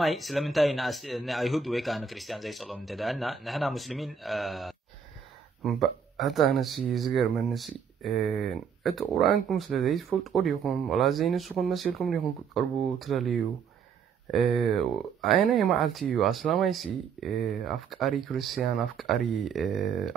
ማይ ስለምንታይ ንአይሁድ ወይ ከዓ ንክርስቲያን ዘይፀሎም እንተደአና ንሕና ሙስሊሚን እታ ነሲ ዝገርመኒ ሲ እቲ ቁርኣንኩም ስለ ዘይትፈልጦ ዲኹም ወላ ዘይንስኹም መሲልኩም ዲኹም ክትቀርቡ ትደልዩ ኣየናይ መዓልቲ እዩ ኣስላማይ ሲ ኣፍቃሪ ክርስቲያን ኣፍቃሪ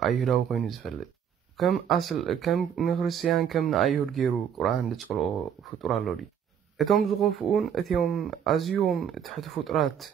ኣይሁዳዊ ኮይኑ ዝፈልጥ ከም ንክርስቲያን ከም ንኣይሁድ ገይሩ ቁርኣን ዝፀልኦ ፍጡር ኣሎ ዲ اتوم زغفون اتيوم ازيوم تحت فترات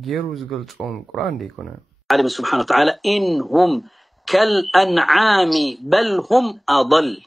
جيروز قلت اوم قران ديكونا عالم سبحانه وتعالى ان هم كالانعام بل هم اضل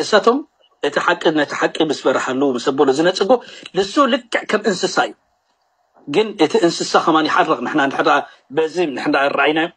اساتهم اتحق ان اتحق بس برحلو مسبول زنا تصقو لسو لك كم انسساي جن ات انسسا خماني حرق نحنا نحدا بزيم نحنا راينا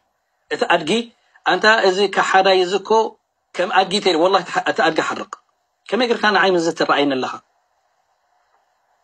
ات ادقي انت ازي كحدا يزكو كم ادقي والله ات ادقي حرق كما يقول كان عايم زت رأينا لها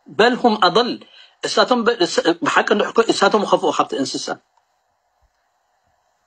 بل هم أضل إساتهم بحق أن نحكو إساتهم خفوا خبت إنسسا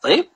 طيب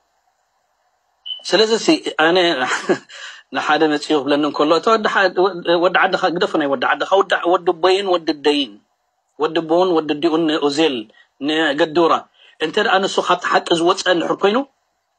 سلزسي أنا نحادة متيوه لأنهم كله تود ود عد خا قدفنا ود عد خا ود ود بين ود الدين ود بون ود الدين أزيل نقدورة أنت أنا سو خبت حق أزوات أن حكينو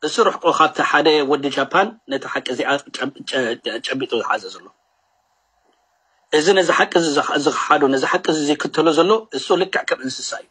سرح أخذت حدا ود جابان نتحك زي ااا ااا حازز ااا እዚ ነዚ ሓቂ ዝክሓዶ ነዚ ሓቂ ዘይክተሎ ዘሎ እሱ ልክዕ ከም እንስሳ እዩ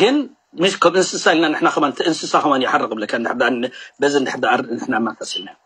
ግን مش كم انسسا لنا نحن كمان انسسا كمان يحرق بلك نحن بزن نحن نحن ما تصلنا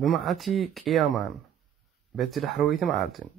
ብመዓልቲ ቅያማን በቲ ድሕረወይቲ መዓልትን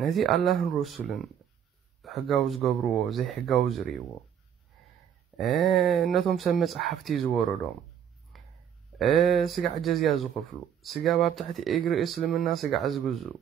ነቲ ኣላህን ረሱልን ሕጋዊ ዝገብርዎ ዘይሕጋዊ ዝርእይዎ ነቶም ሰብ መፅሓፍቲ ዝወረዶም ስጋዕ ጀዝያ ዝኸፍሉ ስጋ ባብ ትሕቲ እግሪ እስልምና ስጋዕ ዝግዝኡ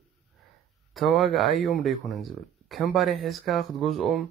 ተዋግኣዮም ዶ ይኮነን ዝብል ከም ባርያ ሒዝካ ክትገዝኦም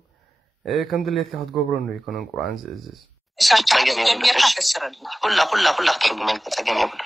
ከም ድሌትካ ክትገብረሉ ይኮነን ቁርኣን ዝእዝዝ ኩላ ኩላ ኩላ ክትርጉመልካ ፀገም የብሉ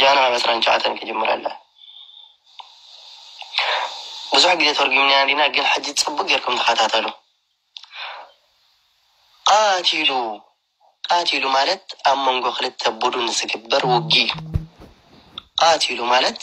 ጃና መስራን ሸዓተን ክጅምር ኣለ ብዙሕ ግዜ ተርጊምና ዲና ግን ሕጂ ፅቡቅ ጌርኩም ተኸታተሉ ቃቲሉ ቃቲሉ ማለት ኣብ መንጎ ክልተ ቡዱን ዝግበር ውጊ እዩ ቃቲሉ ማለት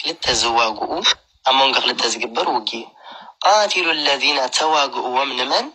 ክልተ ዝዋግኡ ኣብ መንጎ ክልተ ዝግበር ውጊ እዩ ቃቲሉ ለዚነ ተዋግእዎም ንመን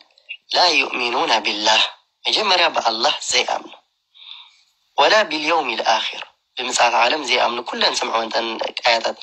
ላ ዩእሚኑና ቢላህ መጀመርያ ብኣላህ ዘይኣምኑ ወላ ቢልየውም ልኣኪር ብምፅኣት ዓለም ዘይኣምኑ ኩለን ስምዐወንተን ቃያታት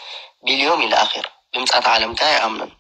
ቢልየውም ልኣኪር ብምፅኣት ዓለም ካ ይኣምኑን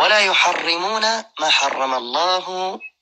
ወላ ዩሐርሙና ማ ሓረመ አላሁ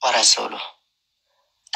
ወረሱሉ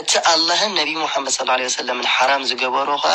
እቲ ኣላህን ነቢ ሙሓመድ ስ ለ ወሰለምን ሓራም ዝገበሩ ከዓ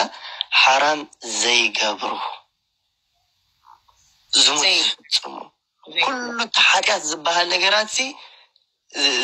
ሓራም ዘይገብሩ ዝሙት ዝፍፅሙ ኩሉ ሓጢኣት ዝበሃል ነገራት ሲ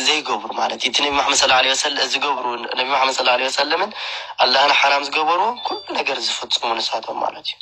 ዘይገብሩ ማለት እዩ እቲ ነቢ መሓመድ ስለ ወሰለም ዝገብሩ ነቢ መሓመድ ስለ ወሰለምን ኣላህን ሓራም ዝገበሩ ኩሉ ነገር ዝፍፅሙ ንሳቶም ማለት እዩ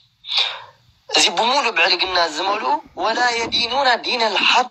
እዚ ብሙሉእ ብዕልግና ዝመልኡ ወላ የዲኑና ዲን ልሓቅ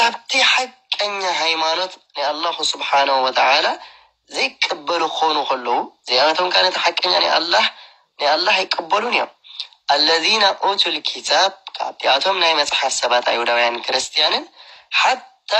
ክሳብቲ ሓቀኛ ሃይማኖት ናይ ኣላሁ ስብሓነሁ ወተዓላ ዘይቀበሉ ክኾኑ ከለዉ እዚኣቶም ካ ነቲ ሓቀኛ ናይ ኣላህ ናይ ኣላህ ኣይቀበሉን እዮም አለዚነ ኡቱ ልኪታብ ካብቲኣቶም ናይ መፅሓፍ ሰባት ኣይሁዳውያን ክርስትያንን ሓታ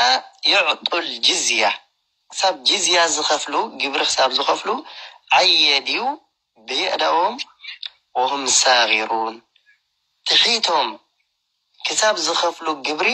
ይዕጡ ልጅዝያ ክሳብ ጅዝያ ዝኸፍሉ ግብሪ ክሳብ ዝኸፍሉ ዓየድዩ ብየእዳዎም ወሁም ሳጊሩን ትሒቶም ክሳብ ዝኸፍሉ ግብሪ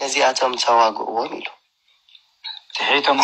ነዚኣቶም ተዋግእዎም ኢሉ ትሒቶም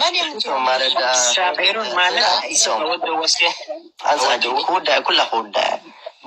መን እዮም ማለት ሻዒሩን ማለት ኢሶም ወዲ ወስኬ ክውዳእ ኩላ ክውዳእ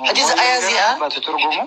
ሕጂ እዚ ኣያ እዚኣ ትርጉሙ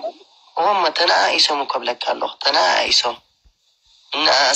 እሞ ተነኣኢሶም እኮ ብለካ ኣለኹ ተነኣኢሶም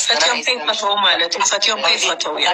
ፈትዮም ከይፈተው ማለት እዩ ፈትዮም ከይፈተው እያ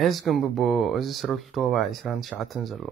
ሕዝ ከም ብቦ እዚ ስረትልቶባ 29 ዘሎ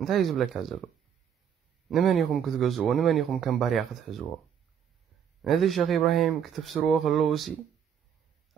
እንታይ እዩ ዝብለካ ዘሎ ንመን ኢኹም ክትገዝእዎ ንመን ኢኹም ከም ባርያ ክትሕዝዎ هذا الشيخ إبراهيم كتب سروه خلوسي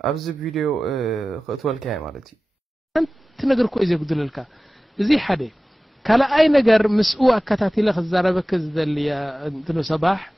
أبز فيديو آه، خطوة الكاي مالتي كويس يقدر لك زي حدي كالأي نقر مسؤوة كتاتيلة خزاربك زدلي انتلو صباح.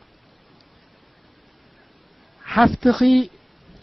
حفتخي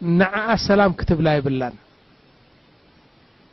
نعا سلام كتب لاي بلان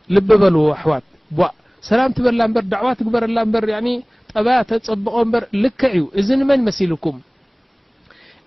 لب بلو أحوات. بوا سلام تبر لامبر دعوات تقبر لامبر يعني طبات تصبقون بر لك إذن من مسيلكم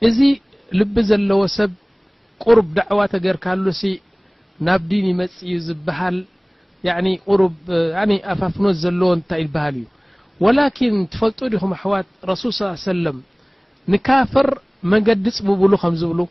إذي لب زلو وسب قرب دعوة غير كالوسي ناب ديني مسي زبحال يعني قرب يعني أففنو زلون تاع بهاليو ولكن تفلتو دي هم حوات رسول صلى الله عليه وسلم نكافر ما قد سبو بلو خمزو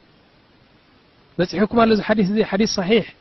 بس حكم على الحديث دي حديث صحيح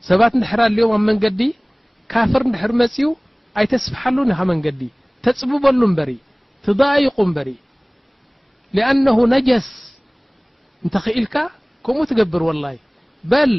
سبات نحرا اليوم من قدي كافر نحر مسيو اي تسبحلو نها من قدي تسبو بلو بري تضايق بري لأنه نجس እንተኽኢልካ ከምኡ ትገብር ወላሂ በል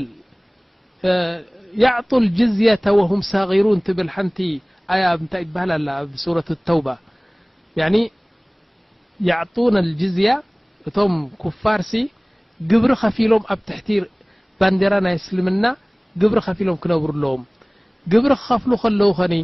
يعطوا الجزية وهم صاغرون تبل حنتي آية بنتا يبهل بسورة التوبة يعني يعطون الجزية እቶም ኩፋርሲ ግብሪ ከፊሎም ኣብ ትሕቲ ባንዴራ ናይ እስልምና ግብሪ ከፊሎም ክነብሩ ኣለዎም ግብሪ ክኸፍሉ ከለዉ ኸኒ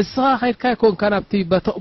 እስኻ ከይድካ ይኮንካ ናብቲ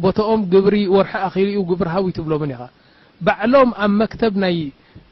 ቦቶኦም ግብሪ ወርሒ ኣኺሉ እዩ ግብሪ ሃዊ ትብሎምን ኢኻ ባዕሎም ኣብ መክተብ ናይ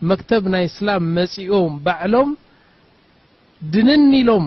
مكتبنا إسلام مسيوم بعلم دنني لوم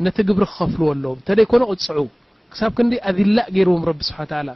نتجبر خفلو ولهم ترى يكونوا قد صعو كسب كندي أذلاء جيرهم رب سبحانه وتعالى.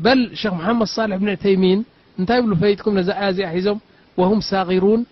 بل شيخ محمد صالح بن عثيمين انتهي بلو فايتكم نزاع حزم وهم صاغرون.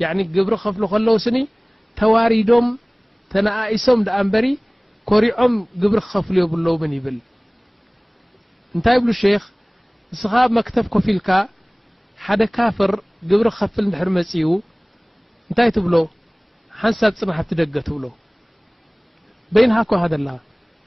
يعني قبر خفلو خلو سني تواريدهم تنائسهم دأنبري كوريعهم قبر خفلو بلو بني بل انتهي بلو شيخ صغاب مكتب كوفيلكا ሓደ ካፍር ግብሪ ክኸፍል እንድሕር መፂኡ እንታይ ትብሎ ሓንሳብ ፅናሕ ኣብቲ ደገ ትብሎ በይንሃ ኮ ሃደለኻ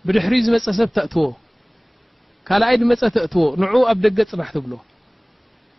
ብድሕሪኡ ዝመፀ ሰብ ተእትዎ ካልኣይ ድመፀ ተእትዎ ንዑ ኣብ ደገ ፅናሕ ትብሎ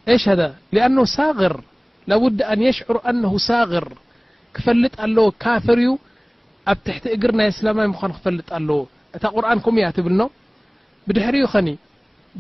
ايش هذا لانه صاغر لابد ان يشعر انه صاغر كفلت الله كافر يو اب تحت اجرنا اسلامي مخان كفلت الله اتا قران كم يا تبلنو بدحريو خني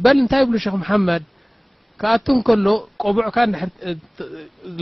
بل انت يبلو شيخ محمد كاتون ካብኣቱ ከሎ ቆቡዕካ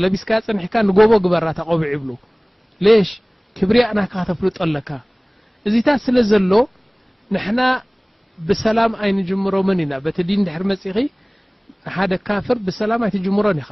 ለቢስካ ፅኒሕካ ንጎቦ ግበራታ ቆቡዕ ይብሉ ሌሽ ክብርያእናካ ከተፍልጦ ኣለካ እዚታት ስለ ዘሎ ንሕና ብሰላም ኣይንጅምሮምን ኢና በቲ ዲን ድሕር መፅኺ ንሓደ ካፍር ብሰላም ኣይትጅምሮን ኢኻ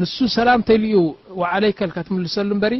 ንሱ ሰላም ተልዩ ወዓለይከ ልካ ትምልሰሉ እምበሪ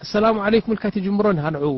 ኣሰላሙ ዓለይኩም ኢልካ ትጅምሮን ኢኻ ንዕው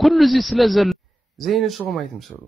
ኩሉ እዚ ስለ ዘሎ ዘይንስኹም ኣይትምሰሉ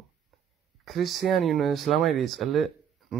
ክርስትያን እዩ ንእስላማይ ደይፀልእ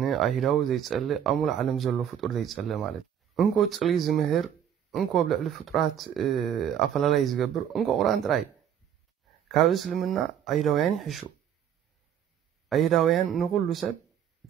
ንኣይሁዳዊ ዘይፀልእ ኣብ ሙሉእ ዓለም ዘሎ ፍጡር ዘይፀልእ ማለት እዩ እንኮ ፅልኢ ዝምህር እንኮ ኣብ ልዕሊ ፍጡራት ኣፈላላይ ዝገብር እንኮ ቁርኣን ጥራይ ካብ እስልምና ኣይሁዳውያን ይሕሹ ኣይሁዳውያን ንኩሉ ሰብ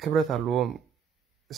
ክብረት ኣለዎም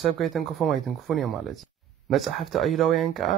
ሰብ ከይተንክፎም ኣይትንክፉን እዮም ማለት እዩ መፅሓፍቲ ኣይሁዳውያን ከዓ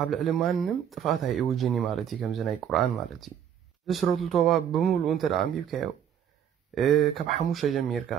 ኣብ ልዕሊ ማንም ጥፍኣት ኣይእውጅን ማለት እዩ ከምዚ ናይ ቁርኣን ማለት እዩ እዚ ሱረቱል ቶባ ብምሉኡ እንተ ደኣ ኣንቢብካዮ ካብ ሓሙሽተ ጀሚርካ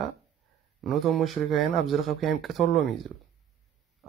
ነቶም መሽሪካውያን ኣብ ዝረኸብካዮም ቅተሎም እዩ ዝብል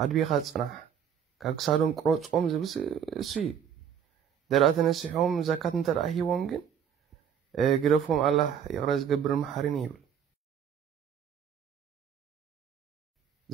ኣድቢኻ ፅናሕ ካብ ክሳዶም ቁረፆም ዝብል እሱ እዩ ደረኣ ተነሲሖም ዛካት እንተ ደኣ ሂቦም ግን ግደፎም ኣላህ ይቕረ ዝገብር መሓሪን ይብል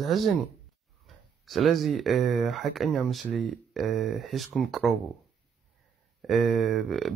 ዘሕዝን እዩ ስለዚ ሓቀኛ ምስሊ ሒዝኩም ቅረቡ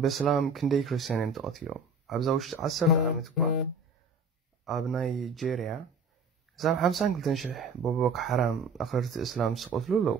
በሰላም ክንደይ ክርስትያን እዮም ተቐቲሎም ኣብዛ ውሽጢ ዓሰርተ ዓመት እኳ ኣብ ናይጀርያ ክሳብ ሓምሳን ክልተን ሽሕ በቦኮ ሓራም ኣኽረርቲ እስላም ዝቐትሉ ኣለዉ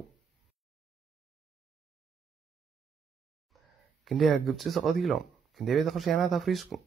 ክንደይ ኣብ ግብፂ ተቐቲሎም ክንደይ ቤተ ክርስትያናት ኣፍሪስኩም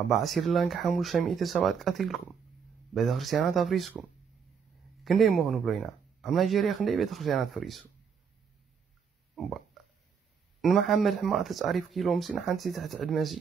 ኣብ በዓል ስሪላንካ ሓሙሽተ ሚእቲ ሰባት ቀቲልኩም ቤተ ክርስትያናት ኣፍሪስኩም ክንደይ እሞ ክንብሎ ኢና ኣብ ናይጀርያ ክንደይ ቤተ ክርስትያናት ፈሪሱ ንመሓመድ ሕማቕ ተፃሪፍ ኪሎም ሲ ንሓንቲ ትሕቲ ዕድመ ሲ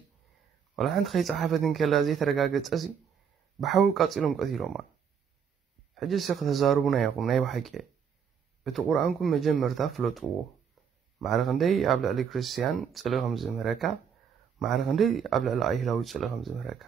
ወላ ሓንቲ ከይፀሓፈትን ከላ ዘይተረጋገፀ ሲ ብሓዊ ቃፂሎም ቀቲሎማ ሕጂ ሲ ክተዛርቡና ኢኹም ናይ ባሓቂ እቲ ቁርኣንኩም መጀመርታ ፍለጥዎ ማዕረ ክንደይ ኣብ ልዕሊ ክርስትያን ፅሊ ከም ዝምህረካ ማዕረ ክንደይ ኣብ ልዕሊ ኣይሁዳዊ ፅሊ ከም ዝምህረካ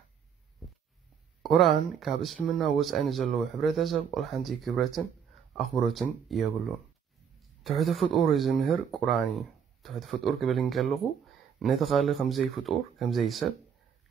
ቁርኣን ካብ እስልምና ወፃኢ ንዘለዎ ሕብረተሰብ ቆልሓንቲ ክብረትን ኣኽብሮትን የብሉን ትሕቲ ፍጡር ዝምህር ቁርኣን እዩ ትሕቲ ፍጡር ክብል ከለኹ ነቲ ካልእ ከምዘይ ፍጡር ከምዘይ ሰብ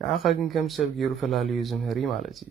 ንዓኻ ግን ከም ሰብ ገይሩ ፈላለዩ ዝምህር ማለት እዩ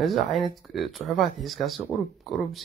ነዚ ዓይነት ፅሑፋት ሒዝካሲ ቁሩብ ቁሩብሲ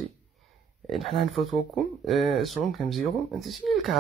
ንሕና ንፈትወኩም እስኹም ከምዚ ኢኹም እንት ኢልካ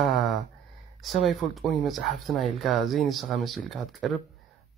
ሰብ ኣይፈልጥዎን መፅሓፍትና ኢልካ ዘይንስኻ መሲልካ ክትቀርብ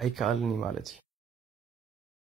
ኣይከኣልን እዩ ማለት እዩ